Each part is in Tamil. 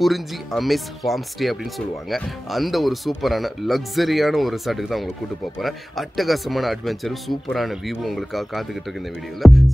குறிஞ்சி அமேஸ் ஃபார்ம் ஸ்டே அப்படின்னு சொல்லுவாங்க. அந்த ஒரு சூப்பரான லக்ஸரியான ஒரு ரிசார்ட்டுக்கு தான் உங்களை கூட்டு போகிறேன் அட்டகாசமான அட்வென்ச்சரும் சூப்பரான வியூவும் உங்களுக்காக காத்துக்கிட்டு இருக்கு இந்த வீடியோவில்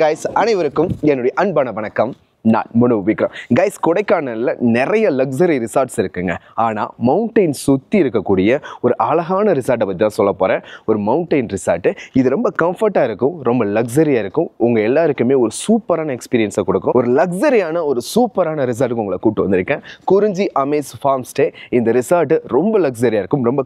கைஸ் அனைவருக்கும் என்னுடைய அன்பான வணக்கம். நான் முனு விக்ரம். கைஸ் கொடைக்கானலில் நிறைய லக்ஸரி ரிசார்ட்ஸ் இருக்குங்க. ஆனால் மவுண்டெயின் சுற்றி இருக்கக்கூடிய ஒரு அழகான ரிசார்ட்டை பற்றி தான் சொல்ல போகிறேன் ஒரு மவுண்டெயின் ரிசார்ட்டு இது ரொம்ப கம்ஃபர்ட்டாக இருக்கும் ரொம்ப லக்ஸரியாக இருக்கும். உங்கள் எல்லாருக்குமே ஒரு சூப்பரான எக்ஸ்பீரியன்ஸை கொடுக்கும். ஒரு லக்ஸரியான ஒரு சூப்பரான ரிசார்ட்டுக்கு உங்களை கூப்பிட்டு வந்திருக்கேன். குறிஞ்சி அமேஸ் ஃபார்ம் ஸ்டே இந்த ரிசார்ட்டு ரொம்ப லக்ஸரியாக இருக்கும் ரொம்ப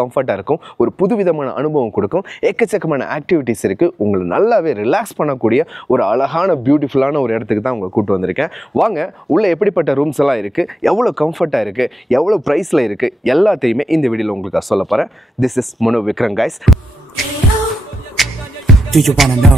கம்ஃபர்ட்டாக இருக்கும். ஒரு புதுவிதமான அனுபவம் கொடுக்கும். எக்கச்சக்கமான ஆக்டிவிட்டீஸ் இருக்குது உங்களை நல்லாவே ரிலாக்ஸ் பண்ணக்கூடிய ஒரு அழகான பியூட்டிஃபுல்லான ஒரு இடத்துக்கு தான் உங்களை கூப்பிட்டு வந்திருக்கேன். வாங்க உள்ள எப்படிப்பட்ட ரூம்ஸ் எல்லாம் இருக்குது எவ்வளோ கம்ஃபர்ட்டாக இருக்குது எவ்வளோ ப்ரைஸில் இருக்குது எல்லாத்தையுமே இந்த வீடியோவில் உங்களுக்கு சொல்ல போகிறேன் this is Mano Vikram guys Do you wanna know?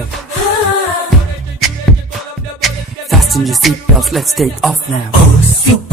Fasten your seatbelts, let's take off now. Oh.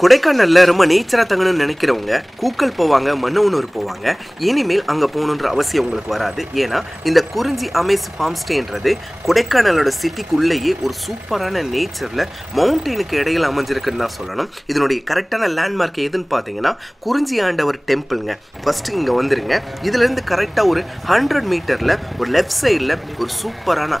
கொடைக்கானலில் ரொம்ப நேச்சராக தங்கணும்னு நினைக்கிறவங்க கூக்கல் போவாங்க மன்னவனூர் போவாங்க இனிமேல் அங்கே போகணுன்ற அவசியம் உங்களுக்கு வராது. ஏன்னா இந்த குறிஞ்சி அமேஸ் ஃபார்ம் ஸ்டேன்றது கொடைக்கானலோட சிட்டிக்குள்ளேயே ஒரு சூப்பரான நேச்சரில் மவுண்டெயினுக்கு இடையில் அமைஞ்சிருக்குன்னு தான் சொல்லணும். இதனுடைய கரெக்டான லேண்ட்மார்க் எதுன்னு பார்த்தீங்கன்னா குறிஞ்சி ஆண்டவர் டெம்பிள்ங்க ஃபஸ்ட்டு இங்கே வந்துருங்க. இதுலேருந்து கரெக்டாக ஒரு ஹண்ட்ரட் மீட்டரில் ஒரு லெஃப்ட் சைடில் ஒரு சூப்பரான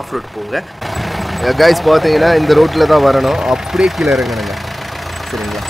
ஆஃப் ரோட் போங்க. கைஸ் பார்த்தீங்கன்னா இந்த ரோட்டில் தான் வரணும். அப்படியே கீழே இறங்கணுங்க. சரிங்களா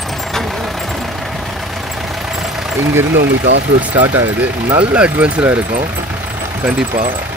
இங்கேருந்து உங்களுக்கு ஆஃப் ரோட் ஸ்டார்ட் ஆகுது. நல்ல அட்வென்ச்சராக இருக்கும். கண்டிப்பாக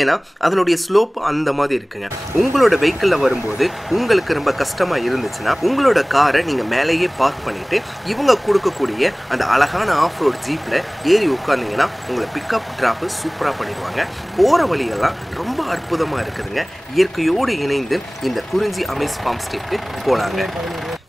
ஏன்னா அதனுடைய ஸ்லோப் அந்த மாதிரி இருக்குங்க. உங்களோட வெஹிக்கிளில் வரும்போது உங்களுக்கு ரொம்ப கஷ்டமாக இருந்துச்சுன்னா உங்களோட காரை நீங்கள் மேலேயே பார்க் பண்ணிவிட்டு இவங்க கொடுக்கக்கூடிய அந்த அழகான ஆஃப் ரோட் ஜீப்பில் ஏறி உட்காந்தீங்கன்னா உங்களை பிக்கப் ட்ராப்பு சூப்பராக பண்ணிடுவாங்க. போகிற வழியெல்லாம் ரொம்ப அற்புதமாக இருக்குதுங்க. இயற்கையோடு இணைந்து இந்த குறிஞ்சி அமேஸ் ஃபார்ம் ஸ்டேக்கு போகலாங்க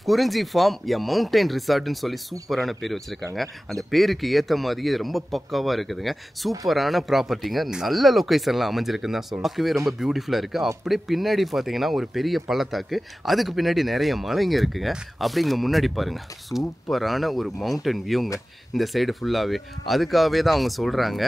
குறிஞ்சி ஃபார்ம் எ மவுண்டைன் ரிசார்ட்னு சொல்லி சூப்பரான பேர் வச்சுருக்காங்க. அந்த பேருக்கு ஏற்ற மாதிரியே ரொம்ப பக்காவாக இருக்குதுங்க. சூப்பரான ப்ராப்பர்ட்டிங்க. நல்ல லொக்கேஷன்லாம் அமைஞ்சிருக்குன்னு தான் சொல்லலாம் பார்க்கவே ரொம்ப பியூட்டிஃபுல்லாக இருக்குது அப்படியே பின்னாடி பார்த்தீங்கன்னா ஒரு பெரிய பள்ளத்தாக்கு. அதுக்கு பின்னாடி நிறைய மலைங்க இருக்குங்க. அப்படியே இங்கே முன்னாடி பாருங்கள் சூப்பரான ஒரு மவுண்டன் வியூங்க. இந்த சைடு ஃபுல்லாகவே அதுக்காகவே தான் அவங்க சொல்கிறாங்க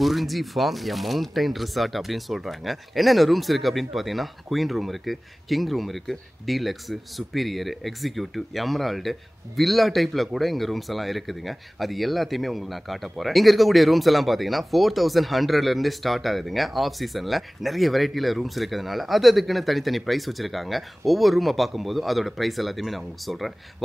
குறிஞ்சி ஃபார்ம் எ மவுண்டைன் ரிசார்ட் அப்படின்னு சொல்கிறாங்க என்னென்ன ரூம்ஸ் இருக்குது அப்படின்னு பார்த்தீங்கன்னா குயின் ரூம் இருக்குது கிங் ரூம் இருக்குது deluxe superior executive emerald villa டைப்பில் கூட இங்கே ரூம்ஸ் எல்லாம் இருக்குதுங்க. அது எல்லாத்தையுமே உங்களுக்கு நான் காட்ட போகிறேன் இங்கே இருக்கக்கூடிய ரூம்ஸ் எல்லாம் பார்த்தீங்கன்னா ஃபோர் தௌசண்ட் ஹண்ட்ரட்லேருந்தே ஸ்டார்ட் ஆகுதுங்க. ஆஃப் சீசனில் நிறைய வெரைட்டியில் ரூம்ஸ் இருக்கிறதுனால அது அதுக்குன்னு தனித்தனி ப்ரைஸ் வச்சுருக்காங்க. ஒவ்வொரு ரூமை பார்க்கும்போது அதோட ப்ரைஸ் எல்லாத்தையுமே நான் உங்களுக்கு சொல்கிறேன்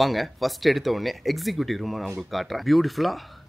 வாங்க ஃபஸ்ட் எடுத்த உடனே எக்ஸிக்யூட்டிவ் ரூமை நான் உங்களுக்கு காட்டுறேன். பியூட்டிஃபுல்லாக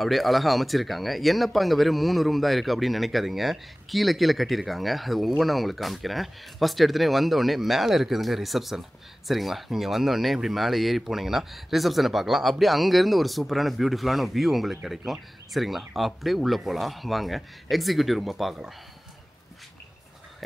அப்படியே அழகாக அமைச்சிருக்காங்க. என்னப்பா அங்கே வெறும் மூணு ரூம் தான் இருக்குது அப்படின்னு நினைக்காதீங்க. கீழே கீழே கட்டியிருக்காங்க. அது ஒவ்வொன்றா உங்களுக்கு காமிக்கிறேன். ஃபஸ்ட் எடுத்துனே வந்தோடனே மேலே இருக்குதுங்க ரிசப்ஷன் சரிங்களா? நீங்கள் வந்தோடனே இப்படி மேலே ஏறி போனீங்கன்னா ரிசப்ஷனை பார்க்கலாம். அப்படியே அங்கேருந்து ஒரு சூப்பரான பியூட்டிஃபுல்லான வியூ உங்களுக்கு கிடைக்கும். சரிங்களா? அப்படியே உள்ளே போகலாம் வாங்க. எக்ஸிக்யூட்டிவ் ரூமை பார்க்கலாம்.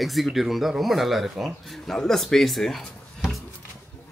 எக்ஸிக்யூட்டிவ் ரூம் தான் ரொம்ப நல்லா இருக்கும். நல்ல ஸ்பேஸு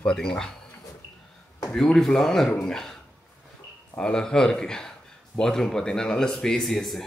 பார்த்தீங்களா பியூட்டிஃபுல்லான ரூமுங்க அழகாக இருக்குது பாத்ரூம் பார்த்தீங்கன்னா நல்ல spacious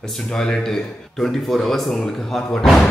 first toilet twenty four hours உங்களுக்கு ஹாட் வாட்டர்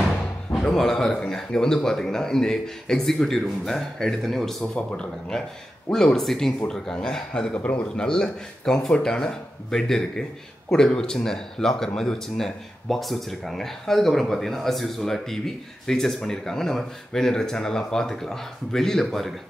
ரொம்ப அழகாக இருக்குங்க. இங்கே வந்து பார்த்தீங்கன்னா இந்த எக்ஸிக்யூட்டிவ் ரூமில் எடுத்தோடனே ஒரு சோஃபா போட்டிருக்காங்க. உள்ளே ஒரு சிட்டிங் போட்டிருக்காங்க. அதுக்கப்புறம் ஒரு நல்ல கம்ஃபர்ட்டான பெட் இருக்குது கூடவே ஒரு சின்ன லாக்கர் மாதிரி ஒரு சின்ன பாக்ஸ் வச்சுருக்காங்க. அதுக்கப்புறம் பார்த்தீங்கன்னா அஸ் யூஸ்வலாக டிவி ரீசார்ஜ் பண்ணியிருக்காங்க நம்ம வேணுன்ற சேனல்லாம் பார்த்துக்கலாம். வெளியில் பாருங்கள்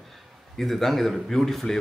இதுதாங்க இதோட பியூட்டிஃபுல்லே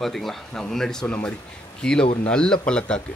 பார்த்தீங்களா? நான் முன்னாடி சொன்ன மாதிரி கீழே ஒரு நல்ல பள்ளத்தாக்கு.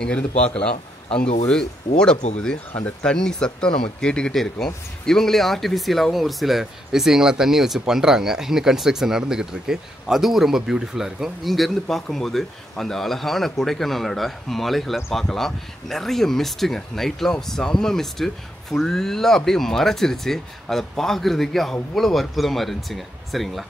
இங்கேருந்து பார்க்கலாம். அங்கே ஒரு ஓட போகுது. அந்த தண்ணி சத்தம் நம்ம கேட்டுக்கிட்டே இருக்கும். இவங்களே ஆர்டிஃபிஷியலாகவும் ஒரு சில விஷயங்கள்லாம் தண்ணி வச்சு பண்ணுறாங்க இன்னும் கன்ஸ்ட்ரக்ஷன் நடந்துக்கிட்டு இருக்கு. அதுவும் ரொம்ப பியூட்டிஃபுல்லாக இருக்கும். இங்கேருந்து பார்க்கும்போது அந்த அழகான கொடைக்கானலோட மலைகளை பார்க்கலாம். நிறைய மிஸ்ட்டுங்க நைட்லாம் செம்ம மிஸ்ட்டு ஃபுல்லாக அப்படியே மறைச்சிருச்சு. அதை பார்க்குறதுக்கே அவ்வளோ அற்புதமாக இருந்துச்சுங்க. சரிங்களா?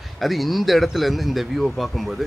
அது இந்த இடத்துல இருந்து இந்த வியூவை பார்க்கும்போது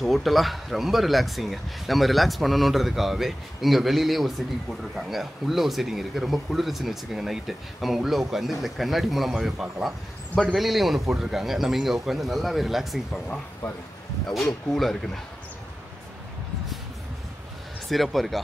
டோட்டலாக ரொம்ப ரிலாக்ஸிங்க நம்ம ரிலாக்ஸ் பண்ணணுன்றதுக்காகவே இங்கே வெளியிலேயே ஒரு செட்டிங் போட்டிருக்காங்க. உள்ளே ஒரு செட்டிங் இருக்குது ரொம்ப குளிர்ச்சின்னு வச்சுக்கோங்க நைட்டு நம்ம உள்ளே உட்காந்து இந்த கண்ணாடி மூலமாகவே பார்க்கலாம். பட் வெளியிலேயும் ஒன்று போட்டிருக்காங்க. நம்ம இங்கே உட்காந்து நல்லாவே ரிலாக்ஸிங் பண்ணலாம். பாருங்கள் எவ்வளோ கூலாக இருக்குன்னு. சிறப்பாக இருக்கா?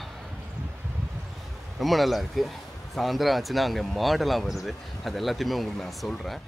ரொம்ப நல்லா இருக்குது சாயந்தரம் ஆச்சுன்னா அங்கே மாடெல்லாம் வருது. அது எல்லாத்தையுமே உங்களுக்கு நான் சொல்கிறேன்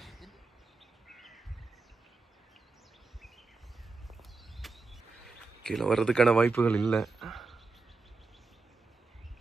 கீழே வர்றதுக்கான வாய்ப்புகள் இல்லை.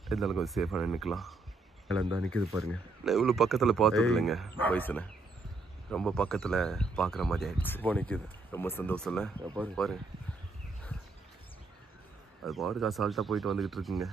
இருந்தாலும் கொஞ்சம் சேஃபாக நின்றுக்கலாம் எல்லாம் தான் நிற்குது பாருங்க. நான் இவ்வளோ பக்கத்தில் பார்த்தது இல்லைங்க ரொம்ப பக்கத்தில் பார்க்குற மாதிரி ஆயிடுச்சு. இப்போ நிற்குது ரொம்ப சந்தோஷம் இல்லை பாரு. பாரு. அது பாட்டுக்கு அசால்ட்டாக போயிட்டு வந்துக்கிட்டு இருக்குங்க.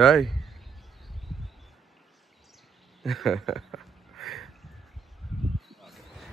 டாய்.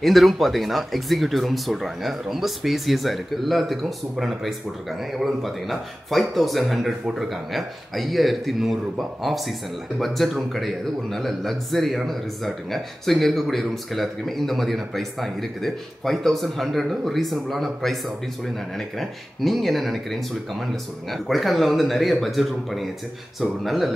இந்த ரூம் பார்த்தீங்கன்னா எக்ஸிக்யூட்டிவ் ரூம் சொல்கிறாங்க ரொம்ப ஸ்பேசியஸாக இருக்குது எல்லாத்துக்கும் சூப்பரான ப்ரைஸ் போட்டிருக்காங்க. எவ்வளோன்னு பார்த்தீங்கன்னா ஃபைவ் தௌசண்ட் ஹண்ட்ரட் போட்டிருக்காங்க. ஐயாயிரத்தி நூறுரூபா ஆஃப் சீசனில் பட்ஜெட் ரூம் கிடையாது. ஒரு நல்ல லக்ஸரியான ரிசார்ட்டுங்க ஸோ இங்கே இருக்கக்கூடிய ரூம்ஸ்க்கு எல்லாத்துக்குமே இந்த மாதிரியான ப்ரைஸ் தான் இருக்குது. ஃபைவ் தௌசண்ட் ஹண்ட்ரட் ஒரு ரீசனபுளான ப்ரைஸ் அப்படின்னு சொல்லி நான் நினைக்கிறேன். நீங்கள் என்ன நினைக்கிறேன்னு சொல்லி கமெண்ட்டில் சொல்லுங்கள் கொடைக்கானலில் வந்து நிறைய பட்ஜெட் ரூம் பண்ணியாச்சு. ஸோ ஒரு நல்ல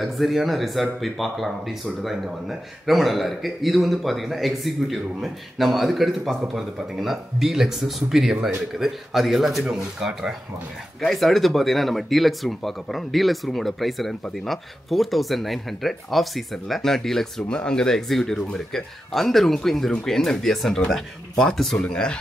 லக்ஸரியான ரிசார்ட் போய் பார்க்கலாம் அப்படின்னு சொல்லிட்டு தான் இங்கே வந்தேன். ரொம்ப நல்லா இருக்குது இது வந்து பார்த்தீங்கன்னா எக்ஸிக்யூட்டிவ் ரூமு நம்ம அது அதுக்கடுத்து பார்க்க போகிறது பார்த்தீங்கன்னா டீலக்ஸ் சுப்பீரியர்லாம் இருக்குது. அது எல்லாத்தையுமே உங்களுக்கு காட்டுறேன். வாங்க. கைஸ் அடுத்து பார்த்தீங்கன்னா நம்ம டீலக்ஸ் ரூம் பார்க்க போகிறோம் டீலக்ஸ் ரூமோட ப்ரைஸ் என்னன்னு பார்த்தீங்கன்னா four thousand nine hundred off சீசனில் நான் டீலக்ஸ் ரூம் அங்கே தான் எக்ஸிக்யூட்டிவ் ரூம் இருக்குது அந்த ரூமுக்கும் இந்த ரூமுக்கும் என்ன வித்தியாசன்றதை பார்த்து சொல்லுங்கள்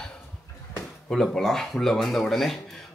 உள்ளே போகலாம் உள்ளே வந்த உடனே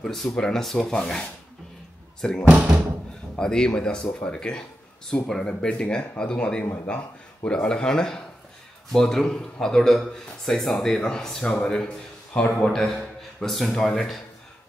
ஒரு சூப்பரான சோஃபாங்க. சரிங்களா? அதே மாதிரி தான் சோஃபா இருக்குது சூப்பரான பெட்டுங்க அதுவும் அதே மாதிரி தான் ஒரு அழகான பாத்ரூம் அதோட சைஸும் அதே தான் shower hot water western toilet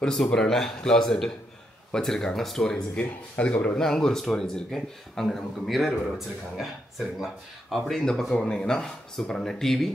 ஒரு சூப்பரான கிளாசெட்டு வச்சுருக்காங்க ஸ்டோரேஜுக்கு அதுக்கப்புறம் வந்து அங்கே ஒரு ஸ்டோரேஜ் இருக்குது அங்கே நமக்கு மிரர் வர வச்சுருக்காங்க. சரிங்களா? அப்படியே இந்த பக்கம் வந்தீங்கன்னா சூப்பரான டிவி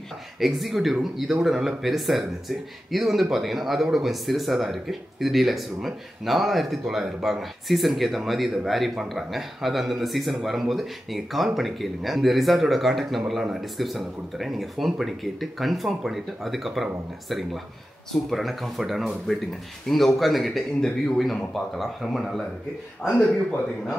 எக்ஸிக்யூட்டிவ் ரூம் இதோட நல்லா பெருசாக இருந்துச்சு. இது வந்து பார்த்தீங்கன்னா அதோட கொஞ்சம் சிறுசாக தான் இருக்குது இது டீலக்ஸ் ரூமு நாலாயிரத்தி தொள்ளாயிரம் ரூபாங்க சீசனுக்கு ஏற்ற மாதிரி இதை வேரி பண்ணுறாங்க அது அந்தந்த சீசனுக்கு வரும்போது நீங்கள் கால் பண்ணி கேளுங்க. இந்த ரிசார்ட்டோட காண்டாக்ட் நம்பர்லாம் நான் டிஸ்கிரிப்ஷனில் கொடுத்துறேன். நீங்கள் ஃபோன் பண்ணி கேட்டு கன்ஃபார்ம் பண்ணிவிட்டு அதுக்கப்புறம் வாங்க. சரிங்களா? சூப்பரான கம்ஃபர்டான ஒரு பெட்டுங்க இங்கே உட்காந்துக்கிட்டு இந்த வியூவை நம்ம பார்க்கலாம். ரொம்ப நல்லா இருக்குது அந்த வியூ பார்த்தீங்கன்னா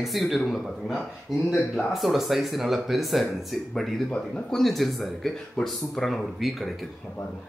எக்ஸிக்யூட்டிவ் ரூமில் பார்த்தீங்கன்னா இந்த கிளாஸோட சைஸ் நல்லா பெருசாக இருந்துச்சு. பட் இது பார்த்தீங்கன்னா கொஞ்சம் சிறுசாக இருக்குது பட் சூப்பரான ஒரு வியூ கிடைக்குது. பாருங்கள்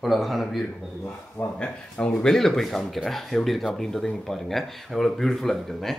அவ்வளோ எவ்வளோ அழகான வியூ இருக்குது பார்த்தீங்களா? வாங்க. நான் உங்களுக்கு வெளியில் போய் காமிக்கிறேன். எப்படி இருக்குது அப்படின்றத நீங்கள் பாருங்கள் எவ்வளோ பியூட்டிஃபுல்லாக இருக்குதுன்னு.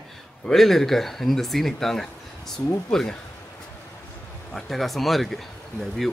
வெளியில் இருக்க இந்த சீனிக் தாங்க. சூப்பருங்க. அட்டகாசமாக இருக்குது இந்த வியூ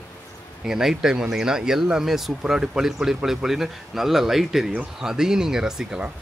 நீங்கள் நைட் டைம் வந்தீங்கன்னா எல்லாமே சூப்பராக அப்படி பளிர் பளிர் பளிர் பளிர்னு நல்ல லைட் எரியும். அதையும் நீங்கள் ரசிக்கலாம்.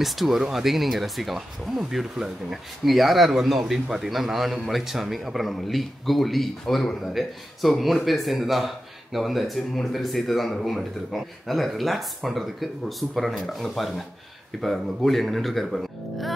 மிஸ்ட் வரும் அதையும் நீங்கள் ரசிக்கலாம். ரொம்ப பியூட்டிஃபுல்லாக இருக்குங்க. இங்கே யார் யார் வந்தோம் அப்படின்னு பார்த்தீங்கன்னா நானும் மலைச்சாமி அப்புறம் நம்ம லீ கோ லீ அவர் வந்தார். ஸோ மூணு பேர் சேர்ந்து தான் இங்கே வந்தாச்சு. மூணு பேர் சேர்த்து தான் அந்த ரூம் எடுத்திருக்கோம். நல்லா ரிலாக்ஸ் பண்ணுறதுக்கு ஒரு சூப்பரான இடம். அங்கே பாருங்கள் இப்போ அங்கே கோலி அங்கே நின்றுருக்காரு பாருங்கள்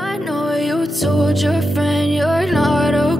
I know you told your friend you're not okay.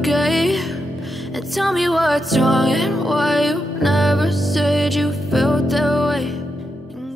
And tell me what's wrong and why you never said you felt that way.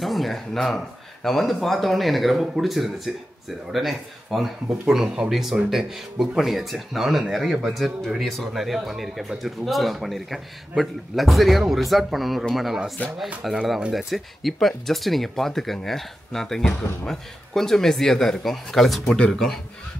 ஆமாங்க நான் நான் வந்து பார்த்த உடனே எனக்கு ரொம்ப பிடிச்சிருந்துச்சு. சரி உடனே வாங்க புக் பண்ணும் அப்படின்னு சொல்லிட்டு புக் பண்ணியாச்சு. நானும் நிறைய பட்ஜெட் வெளியே சொல்ல நிறைய பண்ணியிருக்கேன் பட்ஜெட் ரூம்ஸ் எல்லாம் பண்ணியிருக்கேன். பட் லக்ஸரியான ஒரு ரிசார்ட் பண்ணணும்னு ரொம்ப நாள் ஆசை. அதனால தான் வந்தாச்சு. இப்போ ஜஸ்ட் நீங்கள் பார்த்துக்கங்க. நான் தங்கியிருக்க ரூமை கொஞ்சம் மெஸியாக தான் இருக்கும். களைச்சி போட்டு இருக்கும்.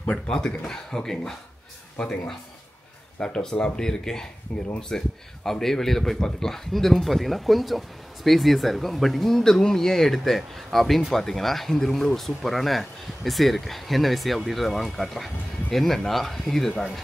பட் பார்த்துக்கங்க. ஓகேங்களா பார்த்தீங்களா? லேப்டாப்ஸ் எல்லாம் அப்படியே இருக்குது இங்கே ரூம்ஸு அப்படியே வெளியில் போய் பார்த்துக்கலாம். இந்த ரூம் பார்த்தீங்கன்னா கொஞ்சம் ஸ்பேசியஸாக இருக்கும். பட் இந்த ரூம் ஏன் எடுத்தேன்? அப்படின்னு பார்த்தீங்கன்னா இந்த ரூமில் ஒரு சூப்பரான விஷயம் இருக்குது என்ன விஷயம் அப்படின்றத வாங்க காட்டுறேன். என்னென்னா இது தாங்க.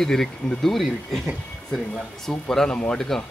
இது இருக்குது இந்த தூரி இருக்குது சரிங்களா? சூப்பராக நம்ம வாட்டுக்கும்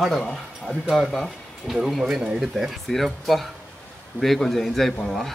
ஆடலாம். அதுக்காக தான் இந்த ரூமாகவே நான் எடுத்தேன். சிறப்பாக இப்படியே கொஞ்சம் என்ஜாய் பண்ணலாம்.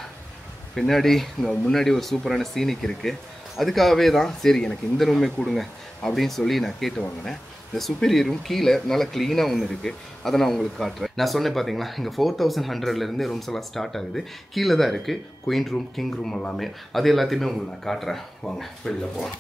பின்னாடி இங்கே முன்னாடி ஒரு சூப்பரான சீனிக் இருக்குது அதுக்காகவே தான் சரி எனக்கு இந்த ரூமே கொடுங்க அப்படின்னு சொல்லி நான் கேட்டு வாங்கினேன். இந்த சுப்பீரியர் ரூம் கீழே நல்லா க்ளீனாக ஒன்று இருக்குது அதை நான் உங்களுக்கு காட்டுறேன். நான் சொன்னேன் பார்த்தீங்களா இங்கே ஃபோர் தௌசண்ட் ஹண்ட்ரட்லேருந்து ரூம்ஸ் எல்லாம் ஸ்டார்ட் ஆகுது. கீழே தான் இருக்குது குயின் ரூம் கிங் ரூம் எல்லாமே. அது எல்லாத்தையுமே உங்களுக்கு நான் காட்டுறேன். வாங்க வெளியில் போகலாம்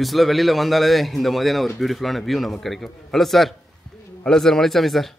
யூஸ்வலாக வெளியில் வந்தாலே இந்த மாதிரியான ஒரு பியூட்டிஃபுல்லான வியூ நமக்கு கிடைக்கும். Hello sir hello sir Malaichami sir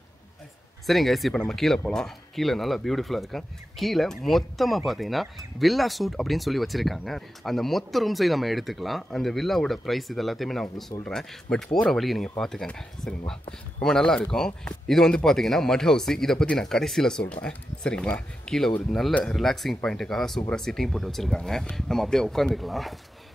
சரிங்க guys இப்போ நம்ம கீழே போகலாம் கீழே நல்லா பியூட்டிஃபுல்லாக இருக்கும் கீழே மொத்தமாக பார்த்தீங்கன்னா வில்லா சூட் அப்படின்னு சொல்லி வச்சுருக்காங்க. அந்த மொத்த ரூம்ஸையும் நம்ம எடுத்துக்கலாம். அந்த வில்லாவோட ப்ரைஸ் இது எல்லாத்தையுமே நான் உங்களுக்கு சொல்கிறேன் பட் போகிற வழியை நீங்கள் பார்த்துக்கங்க. சரிங்களா? ரொம்ப நல்லாயிருக்கும் இது வந்து பார்த்தீங்கன்னா மட் ஹவுஸ் இதை பற்றி நான் கடைசியில் சொல்கிறேன் சரிங்களா? கீழே ஒரு நல்ல ரிலாக்ஸிங் பாயிண்ட்டுக்காக சூப்பராக சிட்டிங் போட்டு வச்சுருக்காங்க. நம்ம அப்படியே உட்காந்துக்கலாம்.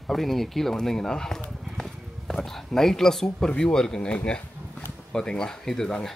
அப்படியே நீங்கள் கீழே வந்தீங்கன்னா நைட்லாம் சூப்பர் வியூவாக இருக்குங்க இங்கே. பார்த்தீங்களா? இதுதாங்க.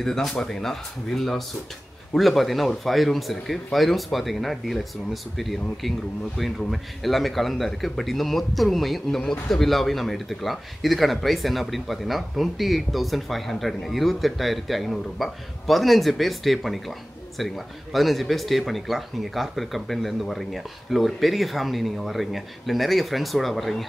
இதுதான் பார்த்தீங்கன்னா வில்லா சூட் உள்ளே பார்த்தீங்கன்னா ஒரு ஃபைவ் ரூம்ஸ் இருக்குது ஃபைவ் ரூம்ஸ் பார்த்தீங்கன்னா deluxe room superior room king room queen room எல்லாமே கலந்தா இருக்குது பட் இந்த மொத்த ரூமையும் இந்த மொத்த வில்லாவையும் நம்ம எடுத்துக்கலாம். இதுக்கான ப்ரைஸ் என்ன அப்படின்னு பார்த்தீங்கன்னா டுவெண்ட்டி எயிட் தௌசண்ட் ஃபைவ் ஹண்ட்ரடுங்க இருபத்தெட்டாயிரத்தி ஐநூறுரூபா பதினஞ்சு பேர் ஸ்டே பண்ணிக்கலாம். சரிங்களா? பதினஞ்சு பேர் ஸ்டே பண்ணிக்கலாம். நீங்கள் கார்ப்பரேட் கம்பெனிலேருந்து வர்றீங்க. இல்லை ஒரு பெரிய ஃபேமிலி நீங்கள் வர்றீங்க. இல்லை நிறைய ஃப்ரெண்ட்ஸோட வர்றீங்க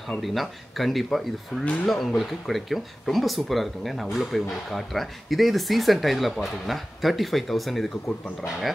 அப்படின்னா கண்டிப்பாக இது ஃபுல்லாக உங்களுக்கு கிடைக்கும். ரொம்ப சூப்பராக இருக்குங்க. நான் உள்ளே போய் உங்களுக்கு காட்டுறேன். இதே இது சீசன் டைத்தில் பார்த்தீங்கன்னா தேர்ட்டி ஃபைவ் தௌசண்ட் இதுக்கு கோட் பண்ணுறாங்க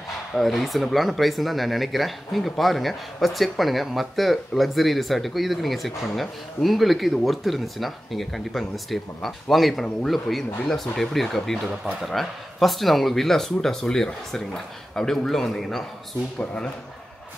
ரீசனபிளான ப்ரைஸ் தான் நான் நினைக்கிறேன். நீங்கள் பாருங்கள் ஃபஸ்ட் செக் பண்ணுங்கள் மற்ற லக்ஸரி ரிசார்ட்டுக்கும் இதுக்கு நீங்கள் செக் பண்ணுங்கள் உங்களுக்கு இது ஒர்த்து இருந்துச்சுன்னா நீங்கள் கண்டிப்பாக இங்கே வந்து ஸ்டே பண்ணலாம். வாங்க இப்போ நம்ம உள்ளே போய் இந்த வில்லா சூட் எப்படி இருக்குது அப்படின்றத பார்த்துறேன். ஃபஸ்ட்டு நான் உங்களுக்கு வில்லா சூட்டாக சொல்லிடுறேன் சரிங்களா? அப்படியே உள்ளே வந்தீங்கன்னா சூப்பரான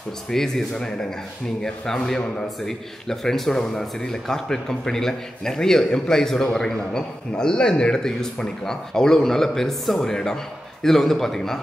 ஒரு ஸ்பேசியஸான இடங்க. நீங்கள் ஃபேமிலியாக வந்தாலும் சரி இல்லை ஃப்ரெண்ட்ஸோட வந்தாலும் சரி இல்லை கார்ப்பரேட் கம்பெனியில் நிறைய எம்ப்ளாயீஸோட வரீங்கனாலும் நல்லா இந்த இடத்த யூஸ் பண்ணிக்கலாம். அவ்வளோ நல்ல பெருசாக ஒரு இடம். இதில் வந்து பார்த்திங்கன்னா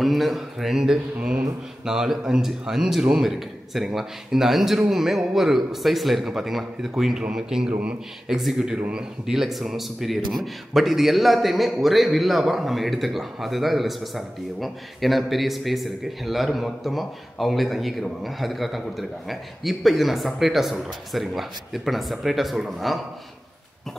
ஒன்று ரெண்டு மூணு நாலு அஞ்சு அஞ்சு ரூம் இருக்குது சரிங்களா? இந்த அஞ்சு ரூமுமே ஒவ்வொரு சைஸில் இருக்குது பார்த்தீங்களா இது queen room king room executive room deluxe room superior room but இது எல்லாத்தையுமே ஒரே வில்லாவாக நம்ம எடுத்துக்கலாம். அதுதான் இதில் ஸ்பெஷாலிட்டியாகவும் ஏன்னா பெரிய ஸ்பேஸ் இருக்குது எல்லோரும் மொத்தமாக அவங்களே தங்கிக்கிடுவாங்க அதுக்காக தான் கொடுத்துருக்காங்க. இப்போ இது நான் செப்பரேட்டாக சொல்கிறேன் சரிங்களா? இப்போ நான் செப்பரேட்டாக சொல்கிறேன்னா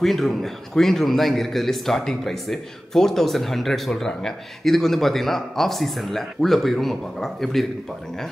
குயின் ரூம்ங்க குயின் ரூம் தான் இங்கே இருக்கிறதுலே starting price four thousand hundred சொல்கிறாங்க இதுக்கு வந்து பார்த்தீங்கன்னா ஆஃப் சீசனில் உள்ளே போய் ரூமை பார்க்கலாம். எப்படி இருக்குன்னு பாருங்கள்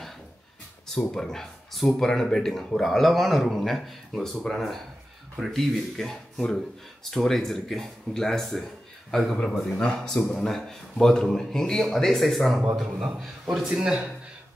சூப்பருங்க சூப்பரான பெட்டுங்க ஒரு அளவான ரூமுங்க இங்கே சூப்பரான ஒரு டிவி இருக்குது ஒரு ஸ்டோரேஜ் இருக்குது கிளாஸு அதுக்கப்புறம் பார்த்தீங்கன்னா சூப்பரான பாத்ரூமு இங்கேயும் அதே சைஸான பாத்ரூம் தான். ஒரு சின்ன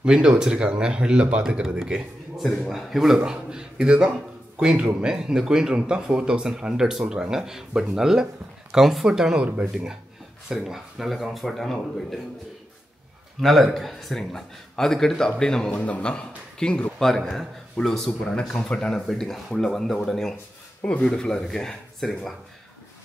விண்டோ வச்சுருக்காங்க. வெளில பார்த்துக்கிறதுக்கு சரிங்களா? இவ்வளோ தான் இதுதான் குயின் ரூமு இந்த குயின் ரூம் தான் ஃபோர் தௌசண்ட் ஹண்ட்ரட் சொல்கிறாங்க பட் நல்ல கம்ஃபர்ட்டான ஒரு பெட்டுங்க சரிங்களா? நல்ல கம்ஃபர்ட்டான ஒரு பெட்டு நல்லா இருக்கு சரிங்களா? அதுக்கடுத்து அப்படியே நம்ம வந்தோம்னா கிங் ரூம் பாருங்க உள்ள சூப்பரான கம்ஃபர்ட்டான பெட்டுங்க உள்ளே வந்த உடனேயும் ரொம்ப பியூட்டிஃபுல்லாக இருக்கு. சரிங்களா?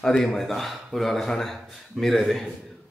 அதே மாதிரி தான் ஒரு அழகான மிரரு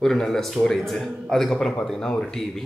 ஒரு நல்ல ஸ்டோரேஜு அதுக்கப்புறம் பார்த்தீங்கன்னா ஒரு டிவி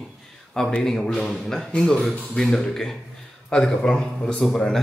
அப்படியே நீங்கள் உள்ளே வந்தீங்கன்னா இங்கே ஒரு விண்டோ இருக்குது அதுக்கப்புறம் ஒரு சூப்பரான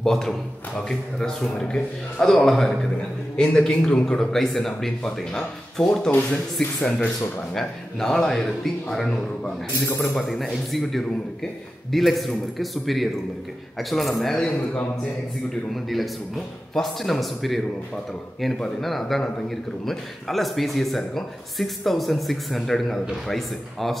பாத்ரூம் ஓகே ரெஸ்ட் ரூம் இருக்குது அதுவும் அழகாக இருக்குதுங்க. இந்த கிங் ரூமுக்கோட ப்ரைஸ் என்ன அப்படின்னு பார்த்தீங்கன்னா ஃபோர் தௌசண்ட் சிக்ஸ் ஹண்ட்ரட் சொல்கிறாங்க நாலாயிரத்தி அறநூறு ரூபாங்க. இதுக்கப்புறம் பார்த்தீங்கன்னா எக்ஸிக்யூட்டிவ் ரூம் இருக்குது டீலக்ஸ் ரூம் இருக்குது சுப்பீரியர் ரூம் இருக்குது ஆக்சுவலாக நான் மேலே உங்களுக்கு காமிச்சேன் எக்ஸிக்யூட்டிவ் ரூமு டீலக்ஸ் ரூமும் ஃபஸ்ட்டு நம்ம சுப்பீரியர் ரூம் பார்த்துடலாம். ஏன்னு பார்த்தீங்கன்னா அதான் நான் தங்கியிருக்க ரூமு நல்லா ஸ்பேசியஸாக இருக்கும். சிக்ஸ் தௌசண்ட் சிக்ஸ் ஹண்ட்ரடுங்க அதோட ப்ரைஸு ஆஃப்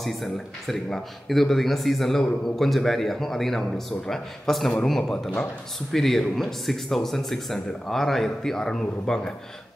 சீசனில் சரிங்களா? இது பார்த்தீங்கன்னா சீசனில் ஒரு கொஞ்சம் வேரி ஆகும். அதையும் நான் உங்களுக்கு சொல்கிறேன் ஃபஸ்ட் நம்ம ரூமை பார்த்துடலாம். Superior room six thousand six hundred ஆறாயிரத்தி அறநூறுபாங்க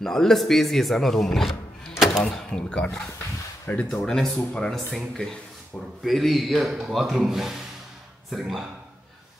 நல்ல ஸ்பேசியஸான ரூம் வாங்க உங்களுக்கு காட்டுறேன் எடுத்த உடனே சூப்பரான சிங்க்கு ஒரு பெரிய பாத்ரூம்ங்க சரிங்களா?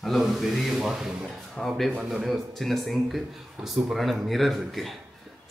நல்ல ஒரு பெரிய பாத்ரூமுங்க அப்படியே வந்தோடனே ஒரு சின்ன சிங்க்கு ஒரு சூப்பரான மிரர் இருக்குது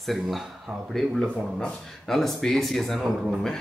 சரிங்களா? அப்படியே உள்ளே போனோம்னா நல்ல ஸ்பேசியஸான ஒரு ரூமு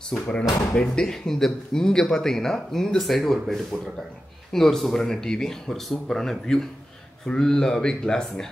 சூப்பரான ஒரு பெட்டு இந்த இங்கே பார்த்தீங்கன்னா இந்த சைடு ஒரு பெட்டு போட்டிருக்காங்க. இங்கே ஒரு சூப்பரான டிவி ஒரு சூப்பரான வியூ ஃபுல்லாகவே கிளாஸுங்க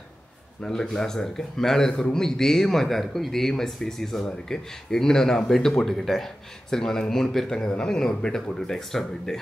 நல்ல கிளாஸாக இருக்குது மேலே இருக்க ரூமு இதே மாதிரி தான் இருக்கும். இதே மாதிரி ஸ்பேசியஸாக தான் இருக்குது எங்கே நான் பெட்டு போட்டுக்கிட்டேன். சரிங்களா? நாங்கள் மூணு பேர் தங்கிறதுனால இங்கே ஒரு பெட்டை போட்டுக்கிட்டேன். எக்ஸ்ட்ரா பெட்டு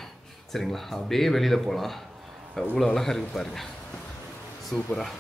சரிங்களா? அப்படியே வெளியில் போகலாம் அவ்வளோ அழகாக இருக்கு பாருங்க. சூப்பராக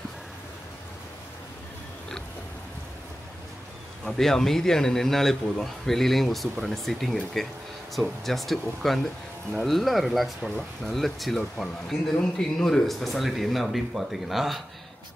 அப்படியே அமைதியாக நின்னாலே போதும். வெளியிலையும் ஒரு சூப்பரான சிட்டிங் இருக்குது ஸோ ஜஸ்ட்டு உட்காந்து நல்லா ரிலாக்ஸ் பண்ணலாம். நல்லா சில் அவுட் பண்ணலாம். இந்த ரூமுக்கு இன்னொரு ஸ்பெஷாலிட்டி என்ன அப்படின்னு பார்த்தீங்கன்னா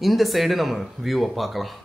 இந்த சைடு நம்ம வியூவை பார்க்கலாம்.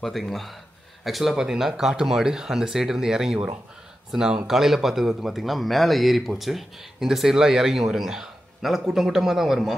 பார்த்தீங்களா ஆக்சுவலாக பார்த்தீங்கன்னா காட்டு மாடு அந்த சைடுலேருந்து இறங்கி வரும். ஸோ நான் காலையில் பார்த்தது வந்து பார்த்திங்கன்னா மேலே ஏறி போச்சு. இந்த சைடெலாம் இறங்கி வருங்க. நல்லா கூட்டம் கூட்டமாக தான் வருமா?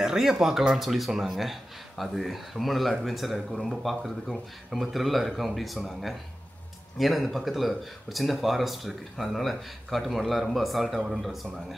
நிறைய பார்க்கலாம்னு சொல்லி சொன்னாங்க. அது ரொம்ப நல்லா அட்வென்ச்சராக இருக்கும். ரொம்ப பார்க்குறதுக்கும் ரொம்ப த்ரில்லாக இருக்கும் அப்படின்னு சொன்னாங்க. ஏன்னா இந்த பக்கத்தில் ஒரு சின்ன ஃபாரஸ்ட் இருக்குது அதனால் காட்டு மாடெலாம் ரொம்ப அசால்ட்டாக வரும்ன்றது சொன்னாங்க.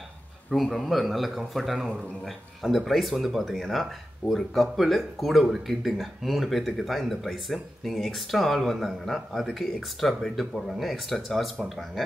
ரூம் ரொம்ப நல்ல கம்ஃபர்ட்டான ஒரு ரூமுங்க அந்த ப்ரைஸ் வந்து பார்த்தீங்கன்னா ஒரு கப்பல் கூட ஒரு கிட்டுங்க மூணு பேர்த்துக்கு தான் இந்த ப்ரைஸு நீங்கள் எக்ஸ்ட்ரா ஆள் வந்தாங்கன்னா அதுக்கு எக்ஸ்ட்ரா பெட்டு போடுறாங்க எக்ஸ்ட்ரா சார்ஜ் பண்ணுறாங்க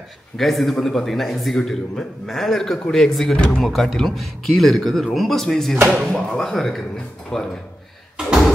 கைஸ் இது வந்து பார்த்தீங்கன்னா எக்ஸிக்யூட்டிவ் ரூமு மேலே இருக்கக்கூடிய எக்ஸிக்யூட்டிவ் ரூமை காட்டிலும் கீழே இருக்குது ரொம்ப ஸ்பேசியஸாக ரொம்ப அழகாக இருக்குதுங்க. பாருங்கள்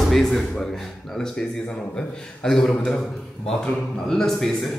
ஸ்பேஸ் இருக்கு பாருங்க. நல்ல ஸ்பேசியஸான ஒன்று அதுக்கப்புறம் பார்த்தீங்கன்னா பாத்ரூம் நல்ல ஸ்பேஸு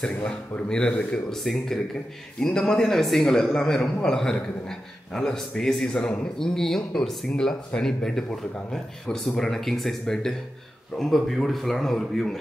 சரிங்களா? ஒரு மிரர் இருக்குது ஒரு சிங்க் இருக்குது இந்த மாதிரியான விஷயங்கள் எல்லாமே ரொம்ப அழகாக இருக்குதுங்க. நல்ல ஸ்பேசியஸான ஒன்று இங்கேயும் ஒரு சிங்கிளாக தனி பெட்டு போட்டிருக்காங்க. ஒரு சூப்பரான கிங் சைஸ் பெட்டு ரொம்ப பியூட்டிஃபுல்லான ஒரு வியூங்க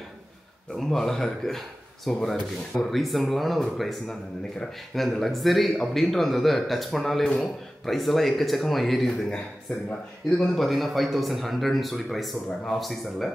ரொம்ப அழகாக இருக்குது சூப்பராக இருக்குங்க. ஒரு ரீசனபிளான ஒரு ப்ரைஸ் தான் நான் நினைக்கிறேன். ஏன்னா இந்த லக்ஸரி அப்படின்ற அந்த இதை டச் பண்ணாலேயும் ப்ரைஸ் எல்லாம் எக்கச்சக்கமாக ஏறிடுதுங்க. சரிங்களா? இதுக்கு வந்து பார்த்தீங்கன்னா ஃபைவ் தௌசண்ட் ஹண்ட்ரட்னு சொல்லி ப்ரைஸ் சொல்கிறாங்க ஆஃப் சீசனில்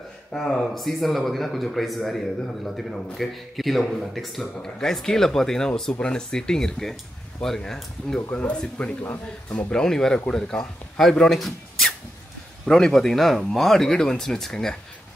சீசனில் பார்த்தீங்கன்னா கொஞ்சம் ப்ரைஸ் வேரி ஆகுது. அது எல்லாத்தையுமே நான் உங்களுக்கு கீழே உங்களுக்கு நான் டெக்ஸ்ட்டில் போடுறேன். கைஸ் கீழே பார்த்தீங்கன்னா ஒரு சூப்பரான சிட்டிங் இருக்குது பாருங்கள் இங்கே உட்காந்து சிட் பண்ணிக்கலாம். நம்ம ப்ரௌனி வேறு கூட இருக்கான். ஹாய் ப்ரௌனி ப்ரௌனி பார்த்தீங்கன்னா மாடு கீடு வந்துச்சுன்னு வச்சுக்கோங்க.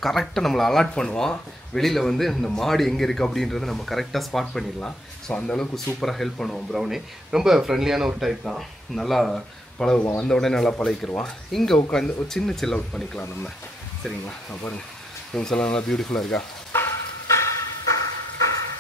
கரெக்டாக நம்மளை அலாட் பண்ணுவான். வெளியில் வந்து இந்த மாடு எங்கே இருக்குது அப்படின்றத நம்ம கரெக்டாக ஸ்பாட் பண்ணிடலாம். ஸோ அந்த அளவுக்கு சூப்பராக ஹெல்ப் பண்ணுவோம் ப்ரௌனி. ரொம்ப ஃப்ரெண்ட்லியான ஒரு டைப் தான். நல்லா பழகுவான். வந்த உடனே நல்லா பழகிக்கிடுவான் இங்கே உட்காந்து ஒரு சின்ன சில் அவுட் பண்ணிக்கலாம் நம்ம. சரிங்களா? நான் பாருங்கள் ரூம்ஸ் எல்லாம் நல்லா பியூட்டிஃபுல்லாக இருக்கா?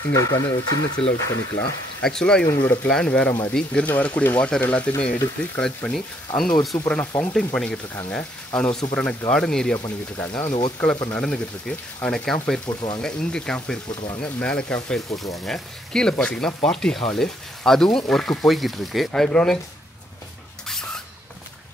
இங்கே உட்காந்து ஒரு சின்ன சில் அவுட் பண்ணிக்கலாம். ஆக்சுவலாக இவங்களோட பிளான் வேறு மாதிரி. இங்கேருந்து வரக்கூடிய வாட்டர் எல்லாத்தையுமே எடுத்து கலெக்ட் பண்ணி அங்கே ஒரு சூப்பரான ஃபவுண்டைன் பண்ணிக்கிட்டு இருக்காங்க. அவனை ஒரு சூப்பரான கார்டன் ஏரியா பண்ணிக்கிட்டு இருக்காங்க. அந்த ஒர்க்கில் இப்போ நடந்துக்கிட்டு இருக்கு. அவனை கேம்ப் ஃபயர் போட்டுருவாங்க. இங்கே கேம்ப் ஃபயர் போட்டுருவாங்க. மேலே கேம்ப் ஃபயர் போட்டுருவாங்க. கீழே பார்த்தீங்கன்னா பார்ட்டி ஹாலு அதுவும் ஒர்க்கு போய்கிட்டு இருக்கு. ஹாய் ப்ரோனே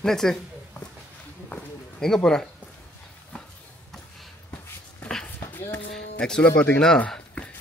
என்னாச்சு? எங்கே போகிற ஆக்சுவலாக பார்த்தீங்கன்னா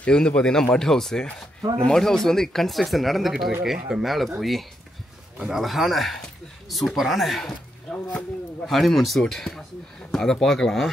இது வந்து பார்த்தீங்கன்னா மட் ஹவுஸு இந்த மட் ஹவுஸ் வந்து கன்ஸ்ட்ரக்ஷன் நடந்துக்கிட்டு இருக்கு. இப்போ மேலே போய் அந்த அழகான சூப்பரான ஹனிமூன் சூட் அதை பார்க்கலாம்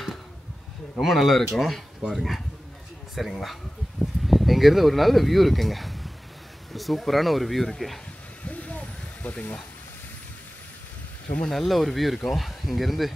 ரொம்ப நல்லா இருக்கும். பாருங்க. சரிங்களா? இங்கேருந்து ஒரு நல்ல வியூ இருக்குங்க. ஒரு சூப்பரான ஒரு வியூ இருக்கு. பார்த்தீங்களா ரொம்ப நல்ல ஒரு வியூ இருக்கும். இங்கேருந்து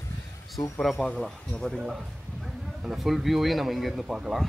சூப்பராக பார்க்கலாம் இங்கே பார்த்தீங்களா அந்த ஃபுல் வியூவையும் நம்ம இங்கேருந்து பார்க்கலாம்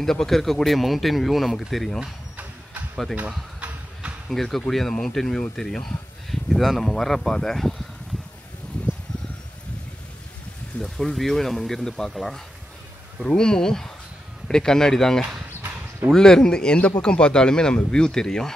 இந்த பக்கம் இருக்கக்கூடிய மவுண்டன் வியூ நமக்கு தெரியும். பார்த்தீங்களா இங்கே இருக்கக்கூடிய அந்த மவுண்டன் வியூ தெரியும். இதுதான் நம்ம வர்ற பாதை. இந்த ஃபுல் வியூவை நம்ம இங்கேருந்து பார்க்கலாம். ரூமும் அப்படியே கண்ணாடி தாங்க உள்ளே இருந்து எந்த பக்கம் பார்த்தாலுமே நம்ம வியூ தெரியும்.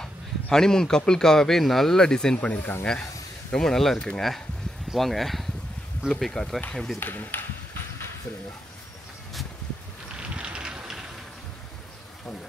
ஹனிமூன் கப்பலுக்காகவே நல்லா டிசைன் பண்ணியிருக்காங்க. ரொம்ப நல்லா இருக்குங்க. வாங்க. உள்ளே போய் காட்டுறேன். எப்படி இருக்குதுன்னு. சரிங்களா வாங்க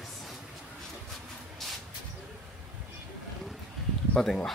பார்த்தீங்களா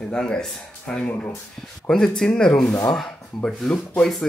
இதுதான் கைஸ் ஹனிமூன் ரூம் கொஞ்சம் சின்ன ரூம் தான் பட் லுக் வைஸ்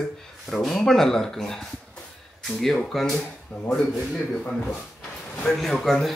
ரொம்ப நல்லா இருக்குங்க. இங்கேயே உட்காந்து நம்மளோட பெட்லேயே இப்படி உட்காந்துக்கலாம் பெட்லேயே உட்காந்து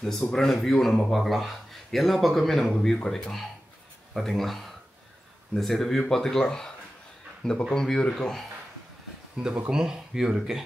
இந்த சூப்பரான வியூ நம்ம பார்க்கலாம். எல்லா பக்கமே நமக்கு வியூ கிடைக்கும். பார்த்தீங்களா இந்த சைடு வியூ பார்த்துக்கலாம். இந்த பக்கம் வியூ இருக்கும். இந்த பக்கமும் வியூ இருக்குது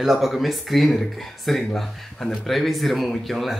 எல்லா பக்கமே ஸ்க்ரீன் இருக்குது சரிங்களா? அந்த ப்ரைவேசி ரொம்ப முக்கியம்ல.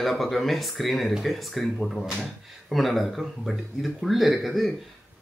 எல்லா பக்கமே ஸ்க்ரீன் இருக்குது ஸ்க்ரீன் போட்டுருவாங்க. ரொம்ப நல்லா இருக்கும். பட் இதுக்குள்ளே இருக்கிறது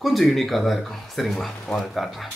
கொஞ்சம் யூனிக்காக தான் இருக்கும். சரிங்களா? வாங்க காட்டுறேன்.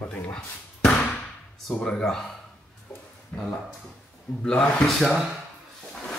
பார்த்தீங்களா சூப்பராக நல்லா. பிளாக்கிஷாக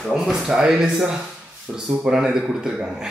ரொம்ப ஸ்டைலிஷாக ஒரு சூப்பரான இது கொடுத்துருக்காங்க.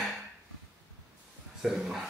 சரிங்களா?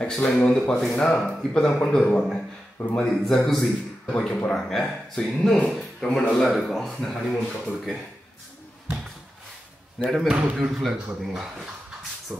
ஆக்சுவலாக இங்கே வந்து பார்த்தீங்கன்னா இப்போ தான் கொண்டு வருவாங்க. ஒரு மாதிரி ஜகுசி வைக்க போகிறாங்க ஸோ இன்னும் ரொம்ப நல்லா இருக்கும் இந்த ஹனிமூன் கப்பலுக்கு இந்த இடமே ரொம்ப பியூட்டிஃபுல்லாக இருக்குது பார்த்தீங்களா ஸோ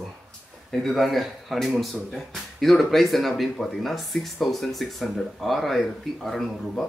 இதுதாங்க ஹனிமூன் சொல்லிட்டு. இதோட ப்ரைஸ் என்ன அப்படின்னு பார்த்தீங்கன்னா சிக்ஸ் தௌசண்ட் சிக்ஸ் ஹண்ட்ரட் ஆறாயிரத்தி அறநூறுரூபா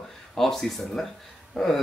ஆஃப் சீசனில்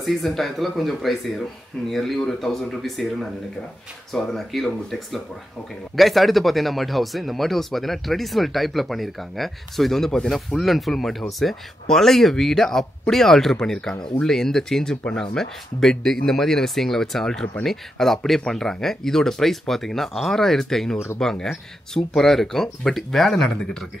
சீசன் டயத்தில் கொஞ்சம் ப்ரைஸ் ஏறும். நியர்லி ஒரு தௌசண்ட் ருபீஸ் ஏறும் நான் நினைக்கிறேன். ஸோ அதை நான் கீழே உங்கள் டெக்ஸ்ட்டில் போகிறேன் ஓகேங்களா கைஸ் அடுத்து பார்த்தீங்கன்னா மட் ஹவுஸ் இந்த மட் ஹவுஸ் பார்த்தீங்கன்னா ட்ரெடிஷ்னல் டைப்பில் பண்ணியிருக்காங்க. ஸோ இது வந்து பார்த்தீங்கன்னா full and full mud house பழைய வீடை அப்படியே ஆல்ட்ரு பண்ணியிருக்காங்க. உள்ளே எந்த சேஞ்சும் பண்ணாமல் பெட்டு இந்த மாதிரியான விஷயங்களை வச்சு ஆல்ட்ரு பண்ணி அதை அப்படியே பண்ணுறாங்க இதோட ப்ரைஸ் பார்த்தீங்கன்னா ஆறாயிரத்தி ஐநூறுரூபாங்க சூப்பராக இருக்கும். பட் வேலை நடந்துக்கிட்டு இருக்கு.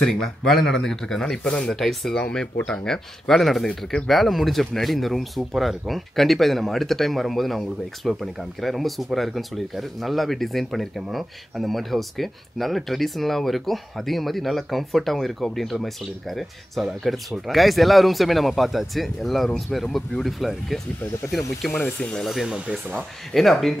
சரிங்களா? வேலை நடந்துக்கிட்டு இருக்கிறதுனால இப்போ தான் இந்த டைல்ஸ் எல்லாமே போட்டாங்க. வேலை நடந்துக்கிட்டு இருக்கு. வேலை முடிஞ்ச பின்னாடி இந்த ரூம் சூப்பராக இருக்கும். கண்டிப்பாக இதை நம்ம அடுத்த டைம் வரும்போது நான் உங்களுக்கு எக்ஸ்ப்ளோர் பண்ணி காமிக்கிறேன். ரொம்ப சூப்பராக இருக்குன்னு சொல்லியிருக்காரு. நல்லாவே டிசைன் பண்ணியிருக்கேன் மனோ அந்த மட் ஹவுஸ்க்கு நல்ல ட்ரெடிஷ்னலாகவும் இருக்கும். அதே மாதிரி நல்ல கம்ஃபர்ட்டாகவும் இருக்கும் அப்படின்ற மாதிரி சொல்லியிருக்காரு. ஸோ அதை அடுத்து சொல்கிறேன் கைஸ் எல்லா ரூம்ஸுமே நம்ம பார்த்தாச்சு. எல்லா ரூம்ஸுமே ரொம்ப பியூட்டிஃபுல்லாக இருக்குது இப்போ இதை பற்றின முக்கியமான விஷயங்கள் எல்லாத்தையும் நம்ம பேசலாம். என்ன அப்படின்னு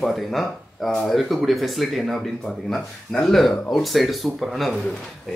பார்த்தீங்கன்னா இருக்கக்கூடிய ஃபெசிலிட்டி என்ன அப்படின்னு பார்த்தீங்கன்னா நல்ல அவுட் சைடு சூப்பரான ஒரு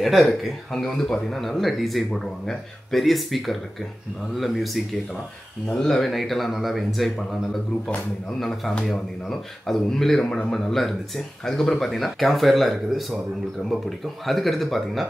இடம் இருக்குது அங்கே வந்து பார்த்தீங்கன்னா நல்ல டிஜே போடுவாங்க பெரிய ஸ்பீக்கர் இருக்குது நல்ல மியூசிக் கேட்கலாம். நல்லாவே நைட்டெல்லாம் நல்லாவே என்ஜாய் பண்ணலாம். நல்ல குரூப்பாக வந்தீங்கனாலும் நல்ல ஃபேமிலியாக வந்தீங்கனாலும் அது உண்மையிலேயே ரொம்ப ரொம்ப நல்லா இருந்துச்சு. அதுக்கப்புறம் பார்த்தீங்கன்னா கேம்ப் ஃபயர்லாம் இருக்குது. ஸோ அது உங்களுக்கு ரொம்ப பிடிக்கும். அதுக்கடுத்து பார்த்தீங்கன்னா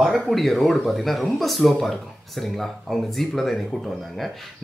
வரக்கூடிய ரோடு பார்த்தீங்கன்னா ரொம்ப ஸ்லோப்பாக இருக்கும். சரிங்களா? அவங்க ஜீப்பில் தான் என்னை கூட்டு வந்தாங்க.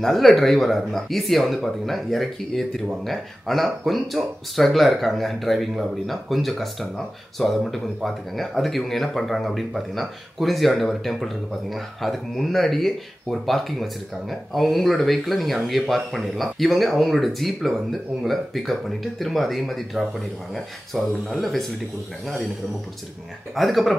நல்ல டிரைவராக இருந்தால் ஈஸியாக வந்து பார்த்தீங்கன்னா இறக்கி ஏற்றிடுவாங்க ஆனால் கொஞ்சம் ஸ்ட்ரகிளாக இருக்காங்க டிரைவிங்கில் அப்படின்னா கொஞ்சம் கஷ்டம் தான் ஸோ அதை மட்டும் கொஞ்சம் பார்த்துக்கோங்க அதுக்கு இவங்க என்ன பண்ணுறாங்க அப்படின்னு பார்த்தீங்கன்னா குறிஞ்சி ஆண்டவர் டெம்பிள் இருக்குது பார்த்தீங்கன்னா அதுக்கு முன்னாடியே ஒரு பார்க்கிங் வச்சுருக்காங்க. அவங்க உங்களோட வெஹிக்கிளை நீங்கள் அங்கேயே பார்க் பண்ணிடலாம். இவங்க அவங்களோட ஜீப்பில் வந்து உங்களை பிக்கப் பண்ணிவிட்டு திரும்ப அதே மாதிரி ட்ராப் பண்ணிடுவாங்க. ஸோ அது ஒரு நல்ல ஃபெசிலிட்டி கொடுக்குறாங்க. அது எனக்கு ரொம்ப பிடிச்சிருக்குங்க. அதுக்கப்புறம்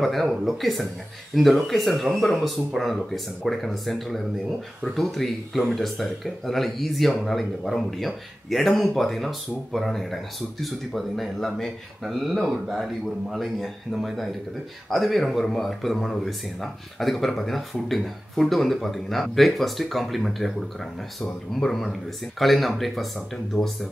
பார்த்தீங்கன்னா ஒரு லொக்கேஷனுங்க இந்த லொக்கேஷன் ரொம்ப ரொம்ப சூப்பரான லொக்கேஷன் கூட கொடைக்கானல் சென்ட்ரல் இருந்தேவும் ஒரு டூ த்ரீ கிலோமீட்டர்ஸ் தான் இருக்குது அதனால் ஈஸியாக உங்களால் இங்கே வர முடியும். இடமும் பார்த்தீங்கன்னா சூப்பரான இடங்க. சுற்றி சுற்றி பார்த்தீங்கன்னா எல்லாமே நல்ல ஒரு வேலி ஒரு மலைங்க. இந்த மாதிரி தான் இருக்குது. அதுவே ரொம்ப ரொம்ப அற்புதமான ஒரு விஷயம் தான் அதுக்கப்புறம் பார்த்தீங்கன்னா ஃபுட்டுங்க ஃபுட்டு வந்து பார்த்தீங்கன்னா பிரேக்ஃபாஸ்ட்டு காம்ப்ளிமெண்ட்ரியாக கொடுக்குறாங்க. ஸோ அது ரொம்ப ரொம்ப நல்ல விஷயம். காலையில் நான் பிரேக்ஃபாஸ்ட் சாப்பிட்டேன். தோசை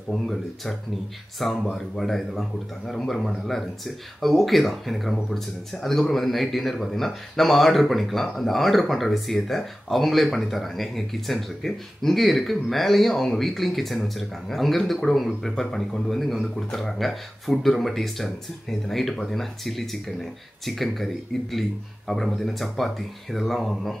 பொங்கல் சட்னி சாம்பார் வடை இதெல்லாம் கொடுத்தாங்க. ரொம்ப ரொம்ப நல்லா இருந்துச்சு. அது ஓகே தான். எனக்கு ரொம்ப பிடிச்சிருந்துச்சு. அதுக்கப்புறம் வந்து நைட் டின்னர் பார்த்தீங்கன்னா நம்ம ஆர்டர் பண்ணிக்கலாம். அந்த ஆர்டர் பண்ணுற விஷயத்தை அவங்களே பண்ணி தராங்க. இங்கே கிச்சன் இருக்குது இங்கே இருக்குது மேலேயும் அவங்க வீட்லேயும் கிச்சன் வச்சுருக்காங்க. அங்கேருந்து கூட உங்களுக்கு ப்ரிப்பேர் பண்ணி கொண்டு வந்து இங்கே வந்து கொடுத்துட்றாங்க ஃபுட்டு ரொம்ப டேஸ்ட்டாக இருந்துச்சு. நேற்று நைட்டு பார்த்தீங்கன்னா சில்லி சிக்கனு சிக்கன் கறி இட்லி அப்புறம் பார்த்தீங்கன்னா சப்பாத்தி இதெல்லாம் வாங்கினோம்.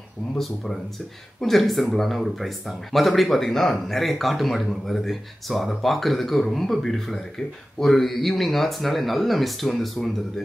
ரொம்ப சூப்பராக இருந்துச்சு. கொஞ்சம் ரீசனபிளான ஒரு ப்ரைஸ் தாங்க. மற்றபடி பார்த்தீங்கன்னா நிறைய காட்டு மாடுகள் வருது. ஸோ அதை பார்க்குறதுக்கு ரொம்ப பியூட்டிஃபுல்லாக இருக்குது ஒரு ஈவினிங் ஆச்சுனாலே நல்ல மிஸ்ட் வந்து சூழ்ந்துருது.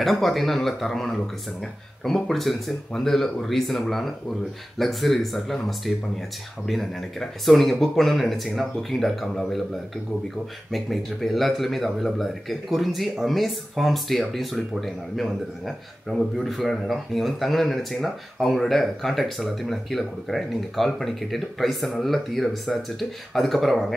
இடம் பார்த்தீங்கன்னா நல்ல தரமான லொக்கேஷனுங்க ரொம்ப பிடிச்சிருந்துச்சு. வந்ததில் ஒரு ரீசனபிளான ஒரு லக்ஸரி ரிசார்ட்டில் நம்ம ஸ்டே பண்ணியாச்சு அப்படின்னு நான் நினைக்கிறேன். ஸோ நீங்கள் புக் பண்ணணும்னு நினச்சிங்கன்னா புக்கிங் டாட் காமில் அவைலபிளாக இருக்குது கோபிகோ மெக் மை ட்ரிப் எல்லாத்துலேயுமே இது அவைலபிளாக இருக்குது குறிஞ்சி அமேஸ் ஃபார்ம் ஸ்டே அப்படின்னு சொல்லி போட்டீங்கனாலுமே வந்துடுதுங்க. ரொம்ப பியூட்டிஃபுல்லான இடம். நீங்கள் வந்து தங்கணும்னு நினச்சிங்கன்னா அவங்களோட கான்டாக்ட்ஸ் எல்லாத்தையுமே நான் கீழே கொடுக்குறேன். நீங்கள் கால் பண்ணி கேட்டுட்டு ப்ரைஸை நல்லா தீர விசாரிச்சுட்டு அதுக்கப்புறம் வாங்க.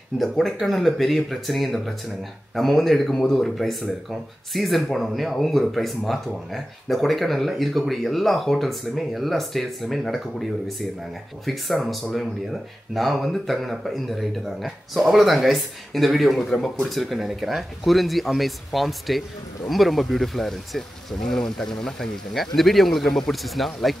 இந்த கொடைக்கானலில் பெரிய பிரச்சனையே இந்த பிரச்சனைங்க. நம்ம வந்து எடுக்கும்போது ஒரு ப்ரைஸில் இருக்கும். சீசன் போன உடனே அவங்க ஒரு ப்ரைஸ் மாற்றுவாங்க இந்த கொடைக்கானலில் இருக்கக்கூடிய எல்லா ஹோட்டல்ஸ்லையுமே எல்லா ஸ்டேட்ஸ்லையுமே நடக்கக்கூடிய ஒரு விஷயம் தாங்க. ஃபிக்ஸாக நம்ம சொல்லவே முடியாது. நான் வந்து தங்கினப்ப இந்த ரேட்டு தாங்க. ஸோ அவ்வளோதான் கைஸ் இந்த வீடியோ உங்களுக்கு ரொம்ப பிடிச்சிருக்குன்னு நினைக்கிறேன். குறிஞ்சி அமேஸ் ஃபார்ம் ஸ்டே ரொம்ப ரொம்ப பியூட்டிஃபுல்லாக இருந்துச்சு. ஸோ நீங்களும் வந்து தங்கணும்னா தங்கிக்கோங்க. இந்த வீடியோ உங்களுக்கு ரொம்ப பிடிச்சிச்சுன்னா லைக்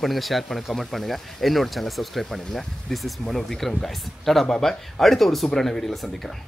பண்ணுங்கள் ஷேர் பண்ணுங்கள் கமெண்ட் பண்ணுங்கள் என்னோட சேனலை சப்ஸ்கிரைப் பண்ணுங்கள் this is Mano Vikram guys tata bye bye அடுத்த ஒரு சூப்பரான வீடியோவில் சந்திக்கிறேன்.